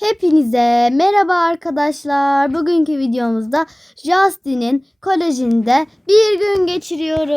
Hepinize merhaba arkadaşlar. Bugünkü videomuzda Justin'in kolejinde bir gün geçiriyoruz.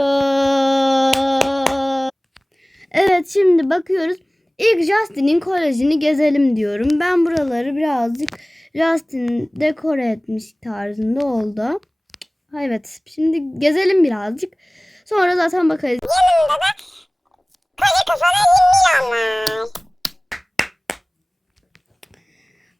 Evet şimdi bakıyoruz. İlk Justin'in kolejini gezelim diyorum. Ben buraları birazcık Justin dekore etmiş tarzında oldu. Evet şimdi gezelim birazcık. Sonra zaten bakarız. Yanımda da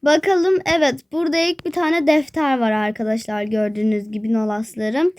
Bakalım evet burada ilk bir tane defter var arkadaşlar gördüğünüz gibi nolaslarım.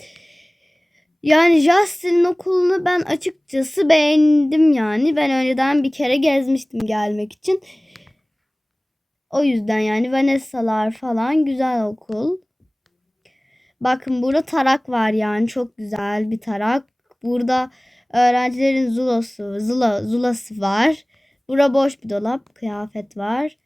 Yani Justin'in okulunu ben açıkçası beğendim yani. Ben önceden bir kere gezmiştim gelmek için. O yüzden yani Vanessa'lar falan güzel okul. Bakın burada tarak var yani çok güzel bir tarak. Burada öğrencilerin zulası, zula, zulası var. Burada boş bir dolap, kıyafet var.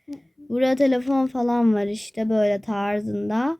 Burada telefon falan var işte böyle tarzında.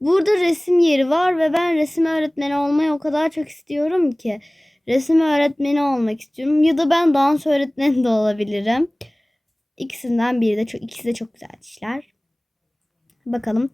Burada resim yeri var ve ben resim öğretmeni olmayı o kadar çok istiyorum ki. Resim öğretmeni olmak istiyorum ya da ben dans öğretmeni de olabilirim. İkisinden biri de çok ikisi de çok güzel işler. Bakalım.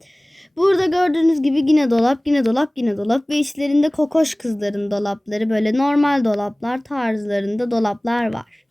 Burada gördüğünüz gibi yine dolap, yine dolap, yine dolap ve içlerinde kokoş kızların dolapları böyle normal dolaplar tarzlarında dolaplar var.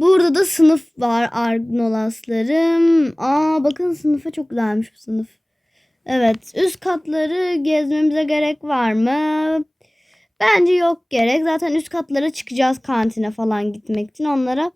Burada da sınıf var Argnolaslarım. Aa bakın sınıfa çok güzelmiş bu sınıf. Evet üst katları gezmemize gerek var mı? Bence yok gerek. Zaten üst katlara çıkacağız kantine falan gitmek için onlara.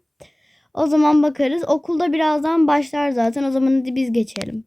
O zaman bakarız. Okulda birazdan başlar zaten. O zaman hadi biz geçelim.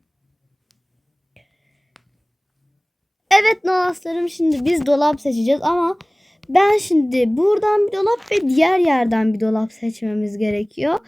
Evet Nolaslarım şimdi biz dolap seçeceğiz ama ben şimdi buradan bir dolap ve diğer yerden bir dolap seçmemiz gerekiyor.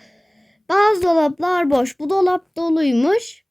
Bazı dolaplar boş. Bu dolap doluymuş.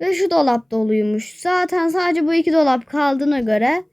Ve şu dolap doluymuş. Zaten sadece bu iki dolap kaldığına göre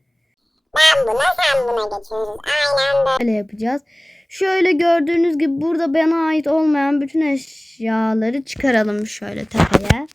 Ben buna sen buna geçiyoruz. Aynen böyle. böyle yapacağız. Şöyle gördüğünüz gibi burada bana ait olmayan bütün eşyaları çıkaralım şöyle tepeye.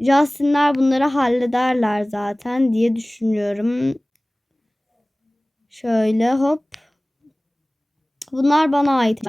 Justin'ler bunları hallederler zaten diye düşünüyorum. Şöyle hop. Bunlar bana ait.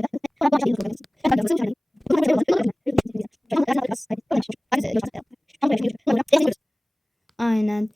Aynen.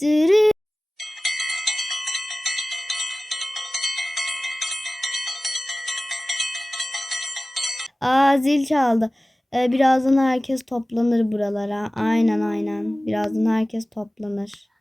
Dırı. Aa zil çaldı. Ee, birazdan herkes toplanır buralara. Aynen aynen. Birazdan herkes toplanır.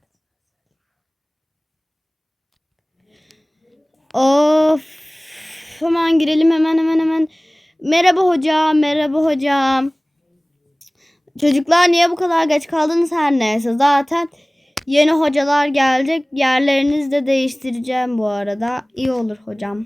Of. Hemen girelim hemen hemen hemen. Merhaba hocam, merhaba hocam. Çocuklar niye bu kadar geç kaldınız her neyse. Zaten yeni hocalar gelecek. Yerlerinizi de değiştireceğim bu arada. İyi olur hocam.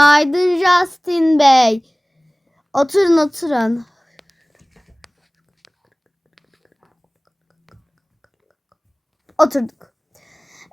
Günaydın Justin Bey. Oturun oturun. Oturduk.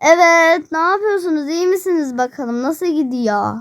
Evet, ne yapıyorsunuz? İyi misiniz bakalım? Nasıl gidiyor?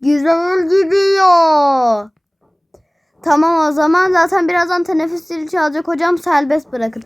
Güzel gidiyor. Tamam o zaman zaten birazdan teneffüs çalacak hocam serbest bırakın.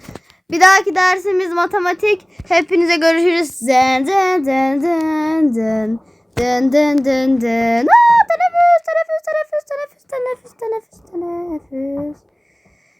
Bir dahaki dersimiz matematik. Hepinize görüşürüz. Dın dın dın dın dın. Dın dın dın dın. Aa, teneffüs, teneffüs, teneffüs, teneffüs, teneffüs, teneffüs, teneffüs.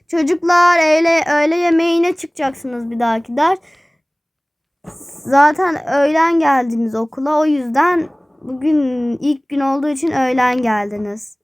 Çocuklar öğle, öğle yemeğine çıkacaksınız bir dahaki ders. Zaten öğlen geldiniz okula. O yüzden bugün ilk gün olduğu için öğlen geldiniz.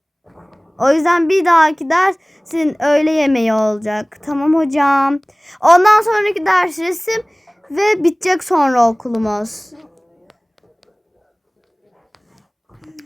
O yüzden bir dahaki ders sizin öğle yemeği olacak. Tamam hocam. Ondan sonraki ders resim ve bitecek sonra okulumuz.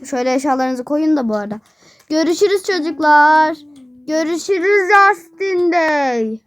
Şöyle eşyalarınızı koyun da bu arada. Görüşürüz çocuklar. Görüşürüz Justin Day.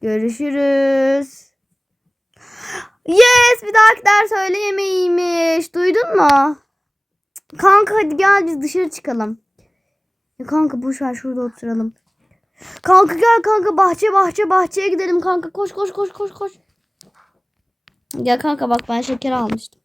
Görüşürüz. Yes bir dahaki ders öğle yemeğiymiş. Duydun mu? Kanka hadi gel biz dışarı çıkalım. Kanka boş ver şurada oturalım. Kanka gel kanka bahçe bahçe bahçeye gidelim kanka. Koş koş koş koş koş. Ya kanka bak ben şeker almıştım.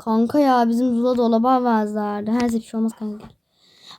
Kanka ya bizim zula dolaba verdilerdi. Her şey şey olmaz kanka.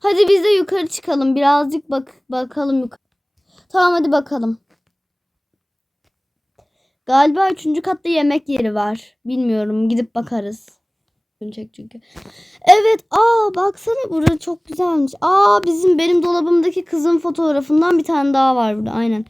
Hadi biz de yukarı çıkalım. Birazcık bak bakalım yukarı. Tamam hadi bakalım. Galiba üçüncü katta yemek yeri var. Bilmiyorum. Gidip bakarız. Çek çünkü. Evet. Aa baksana burada çok güzelmiş. Aa bizim benim dolabımdaki kızın fotoğrafından bir tane daha var burada. Aynen.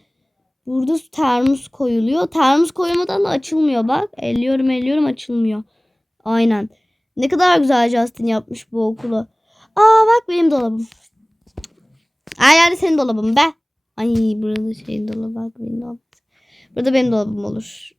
Burada termos koyuluyor. Termos koymadan da açılmıyor bak. Elliyorum elliyorum açılmıyor. Aynen. Ne kadar güzel Justin yapmış bu okulu. Aa bak benim dolabım. Her yerde senin dolabın be. Ay burada şeyin dolabı bak benim dolabım. Burada benim dolabım olur.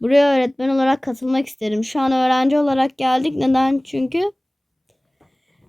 Buraya öğretmen olarak katılmak isterim. Şu an öğrenci olarak geldik. Neden? Çünkü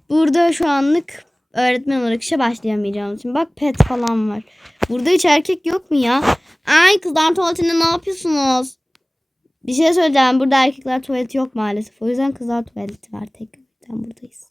burada şu anlık öğretmen olarak işe başlayamayacağım için. Bak pet falan var. Burada hiç erkek yok mu ya? Ay kızlar tuvaletinde ne yapıyorsunuz? Bir şey söyleyeceğim. Burada erkekler tuvaleti yok maalesef. O yüzden kızlar tuvaleti var. Tek yüzden buradayız.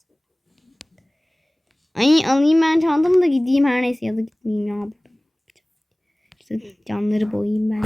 Ay alayım ben çantamı da gideyim her neyse ya da gitmeyeyim ya. İşte camları boyayayım ben.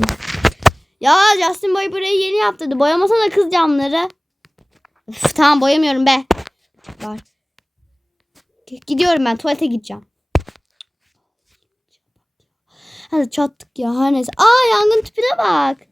Ya Justin Boy burayı yeni yaptırdı. Boyamasana kız camları. Üf, tamam boyamıyorum be. Var. Gidiyorum ben tuvalete gideceğim. Hadi çattık ya her neyse. Aa yangın tüpüne bak.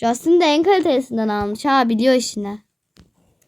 Justin de en kalitelisinden almış ha biliyor işini.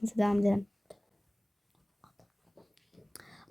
Neyse devam edelim.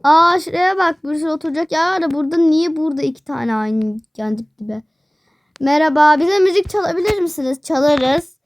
Aa şuraya bak bir sürü oturacak yer var da burada niye burada iki tane aynı yan dip dibe. Merhaba bize müzik çalabilir misiniz? Çalarız.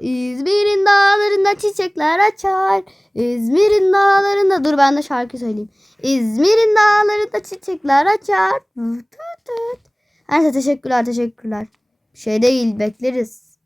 İzmir'in dağlarında çiçekler açar. İzmir'in dağlarında dur ben de şarkı söyleyeyim. İzmir'in dağlarında çiçekler açar. Tut tut. Teşekkürler teşekkürler. Şey değil bekleriz.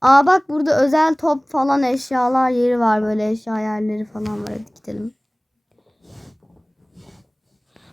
Aa bak burada özel top falan eşyalar yeri var böyle eşya yerleri falan var hadi gidelim.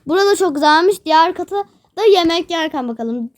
Burada çok güzelmiş. Diğer kata da yemek yerken bakalım.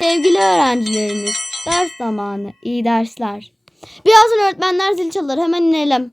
Sevgili öğrencilerimiz, ders zamanı, iyi dersler. Birazdan öğretmenler zil çalar, hemen inelim.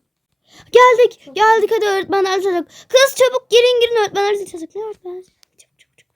Geldik, geldik hadi öğretmenler çalacak. Kız çabuk girin girin öğretmenler çalacak. Ne öğretmenler Çabuk çabuk çabuk.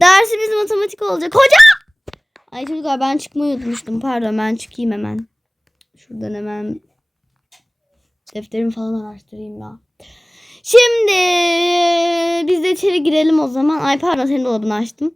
Dersimiz matematik olacak. Hocam! Ay çocuklar ben çıkmayı unutmuştum. Pardon ben çıkayım hemen. Şuradan hemen defterimi falan araştırayım ya. Şimdi biz de içeri girelim o zaman. Ay pardon senin dolabını açtım.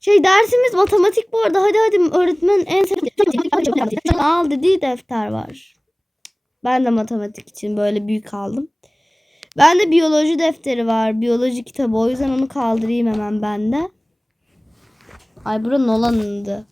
Şey dersimiz matematik bu arada. Hadi hadi öğretmen en sevdiğim al dediği defter var. Ben de matematik için böyle büyük aldım. Ben de biyoloji defteri var. Biyoloji kitabı. O yüzden onu kaldırayım hemen ben de. Ay bura Nolan'ındı.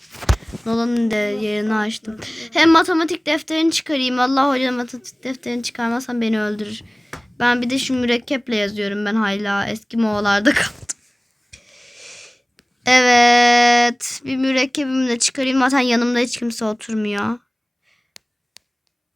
Nolan'ın da yerini açtım. Hem matematik defterini çıkarayım. Allah hoca matematik defterini çıkarmazsan beni öldürür. Ben bir de şu mürekkeple yazıyorum. Ben hala eski Moğollarda kaldım. Evet. Bir mürekkebimi de çıkarayım. Zaten yanımda hiç kimse oturmuyor.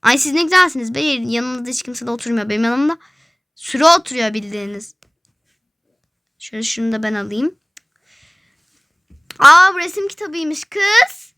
Ay siz ne güzelsiniz be. Yanımda hiç kimse de oturmuyor. Benim yanımda sürü oturuyor bildiğiniz. Şöyle şunu da ben alayım. Aa bu resim kitabıymış kız.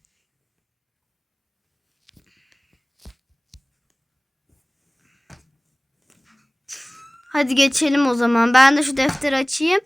Hadi geçelim o zaman. Ben de şu defteri açayım.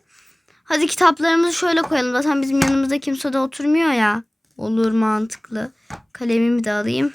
Hadi kitaplarımızı şöyle koyalım. Zaten bizim yanımızda kimse de oturmuyor ya. Olur mantıklı. Kalemimi de alayım.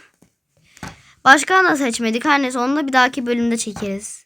Başkan da seçmedik. Her neyse onu da bir dahaki bölümde çekeriz.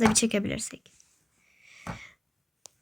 Da bir çekebilirsek.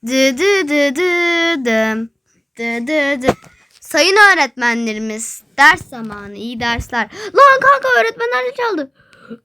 Dı dı dı dı dım. Dı dı dı. Sayın öğretmenlerimiz ders zamanı iyi dersler. Lan kanka öğretmenler de çaldı.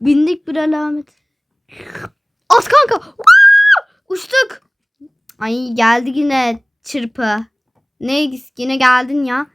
Bindik bir alamet. At kanka. Uçtuk. Ay geldi yine çırpı. Ne yine geldin ya.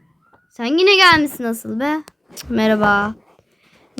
Sen yine gelmişsin nasıl be. Merhaba.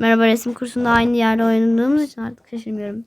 Merhaba resim kursunda aynı yerde oynadığımız için artık şaşırmıyorum.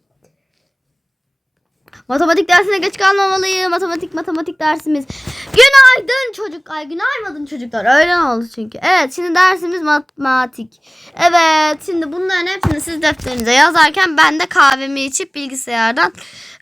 Matematik dersine geç kalmamalıyım. Matematik matematik dersimiz. Günaydın çocuklar. Günaydın çocuklar. Öğlen oldu çünkü. Evet şimdi dersimiz matematik. Evet şimdi bunların hepsini siz defterinize yazarken ben de kahvemi içip bilgisayardan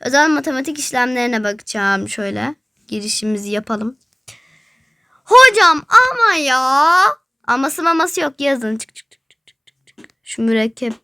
özel matematik işlemlerine bakacağım. Şöyle girişimizi yapalım. Hocam ama ya. Aması maması yok yazın. Çık çık çık çık çık çık, çık. Şu mürekkep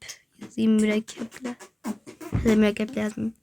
yazayım mürekkeple. Hadi mürekkeple yazmayayım.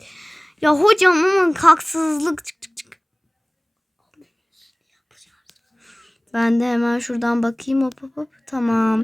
Ya hocam ama haksızlık. Çık çık çık. Ben de hemen şuradan bakayım hop hop hop. Tamam.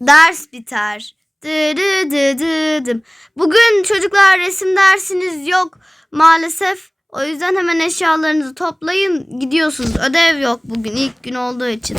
Ders biter. Dı dı dı dı. Bugün çocuklar resim dersiniz yok maalesef. O yüzden hemen eşyalarınızı toplayın gidiyorsunuz. Ödev yok bugün ilk gün olduğu için.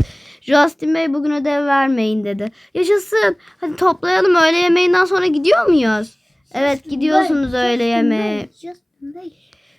Justin Bey bugün ödev vermeyin dedi. Yaşasın. Hadi toplayalım öğle yemeğinden sonra gidiyor muyuz? Evet gidiyorsunuz öğle yemeğe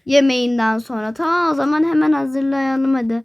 yemeğinden sonra. Tamam o zaman hemen hazırlayalım hadi.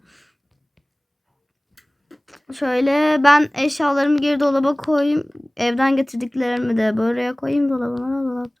Şöyle ben eşyalarımı geri dolaba koyayım. Evden getirdiklerimi de buraya koyayım dolabıma. Dolap.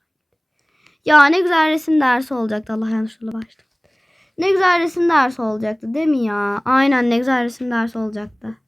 Ya ne güzel resim dersi olacaktı. Allah yanlışlıkla başladım. Ne güzel resim dersi olacaktı değil mi ya? Aynen ne güzel resim dersi olacaktı.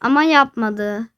Ama yapmadı.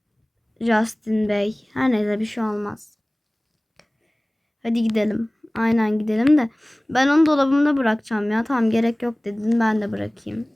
Justin Bey. Her neyse bir şey olmaz. Hadi gidelim. Aynen gidelim de. Ben onu dolabımda bırakacağım ya. Tamam gerek yok dedin. Ben de bırakayım.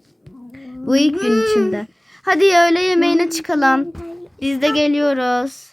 Bu ilk gün içinde. Hadi öğle yemeğine çıkalım. Biz de geliyoruz.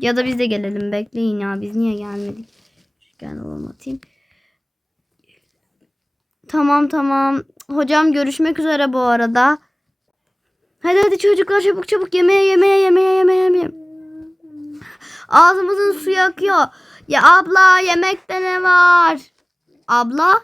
Ya da biz de gelelim. Bekleyin ya. Biz niye gelmedik? Şuradan dolabıma atayım. Tamam tamam. Hocam görüşmek üzere bu arada. Hadi hadi çocuklar çabuk çabuk yemeğe yemeğe yemeğe yemeğe yemeğe. Ağzımızın suyu akıyor. Ya abla yemekte ne var? Abla?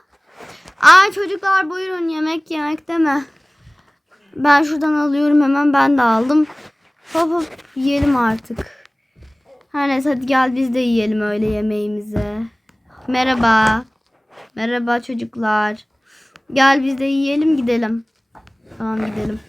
Ay çocuklar buyurun yemek yemek deme. Ben şuradan alıyorum hemen ben de aldım. Hop hop yiyelim artık. Her neyse hadi gel biz de yiyelim öyle yemeğimizi. Merhaba. Merhaba çocuklar. Gel biz de yiyelim gidelim. Tamam gidelim.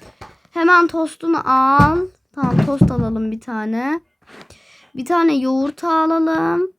Hemen tostunu al. Tamam tost alalım bir tane. Bir tane yoğurt alalım.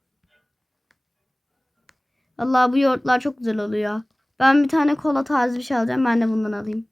Allah bu yoğurtlar çok güzel oluyor. Ben bir tane kola tarzı bir şey alacağım. Ben de bundan alayım.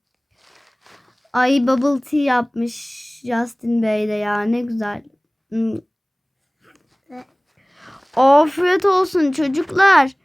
Ay bubble tea yapmış Justin Bey de ya. Ne güzel. Hmm. Afiyet olsun çocuklar.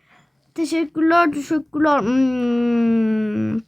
Teşekkürler teşekkürler. Hmm.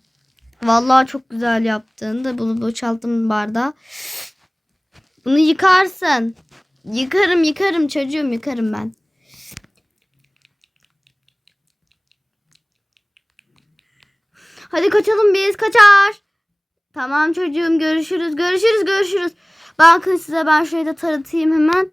Vallahi çok güzel yaptın da bunu boşalttım bardağa. Bunu yıkarsın. Yıkarım yıkarım çocuğum yıkarım ben. Hadi kaçalım biz kaçar. Tamam çocuğum görüşürüz görüşürüz görüşürüz. Bakın size ben şurayı da tanıtayım hemen.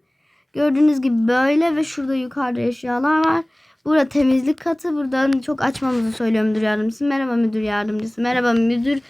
Gördüğünüz gibi böyle ve şurada yukarıda eşyalar var. Burada temizlik katı. Buradan çok açmamızı söylüyor müdür yardımcısı. Merhaba müdür yardımcısı. Merhaba müdür.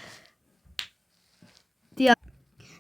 Diye.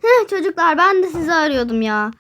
Heh, çocuklar ben de sizi arıyordum ya.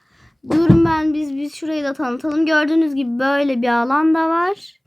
Durun ben biz biz şurayı da tanıtalım. Gördüğünüz gibi böyle bir alan da var.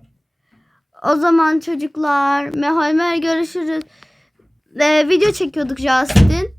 O zaman çocuklar mehalmer görüşürüz. Ve video çekiyorduk Justin.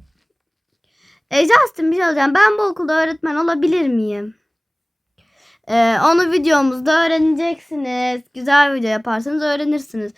E, Justin bir şey alacağım. Ben bu okulda öğretmen olabilir miyim? Ee, onu videomuzda öğreneceksiniz. Güzel video yaparsanız öğrenirsiniz.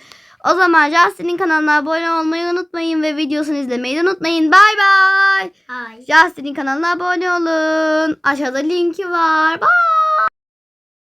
O zaman Justin'in kanalına abone olmayı unutmayın ve videosunu izlemeyi unutmayın. Bay bay. Ay. Justin'in kanalına abone olun. Aşağıda linki var. Bye.